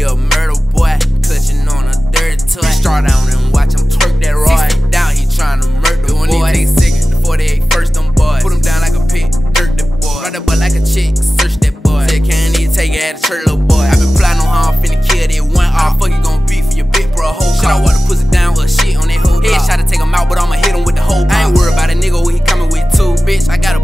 A murder boy, clutching on a dirty toy. Start down and watch him twerk that rod. Down, he tryna murder the boy. It take second, the 48 first, them boys. Put him down like a pit, dirt the boy. Ride that boy like a chick, search that boy. Said can't even take it at the church, little boy. I been plotting on how I'm finna kill that one. All fuck you gon' beat for your bit, bro. Whole shit, I want to pussy down with shit on that whole Head shot to take him out, but I'ma hit him with the whole I ain't worried about a nigga what he coming with too. Bitch, I got a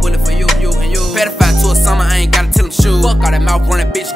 bullet for you, you, and you. Pedophile to a summer, I ain't gotta tell him shoot. Fuck all that mouth running, bitch,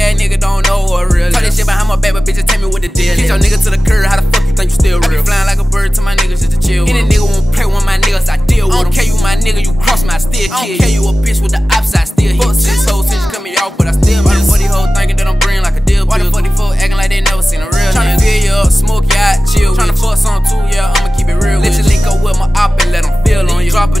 nigga don't know what real. Talk that shit behind my back, but bitch, tell me what the deal is. Get your nigga to the curb, how the fuck you think you still real? I be flying like a bird to my niggas just to chill. Any nigga won't play with my niggas, I deal with I don't care you my nigga, you cross I still kill. I don't care you a bitch with the ops, I still hit. Fuck six hoes since you cut me off, but I still miss. Why the fuck hoes thinking that I'm green like a deal Why the fuck these folks acting like they never seen a real Tryna fill you up, smoke you out, chill. Tryna fuck some too, yeah, I'ma keep it real. Let you link up with my op and let them feel on you. Drop a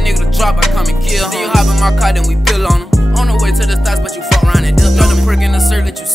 nigga to drop, I come and kill. Then you hop in my car, then we pill on him.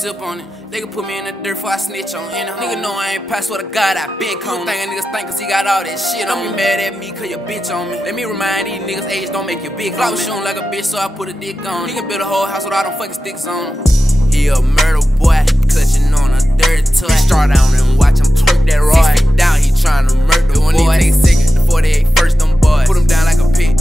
Sip on it. They can put me in the dirt before I snitch on any Nigga know I ain't pass, swear to God, I been cone. Think a nigga think cause he got all that shit on me. mad at me cause your bitch on me. Let me remind these niggas age don't make you big. I was shooting like a bitch, so I put a dick on. He can build a whole house with all them fucking sticks on him. He a murder boy, clutching on a dirty toy. Start down and watch him twerk that rod. Six down, he trying to murder the boy. He take second, the 48 first, them boys. Put him down like a pit,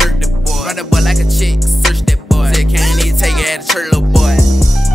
dirt the boy. Ride that boy like a chick, search that boy. Said can't even take it at the church, little boy.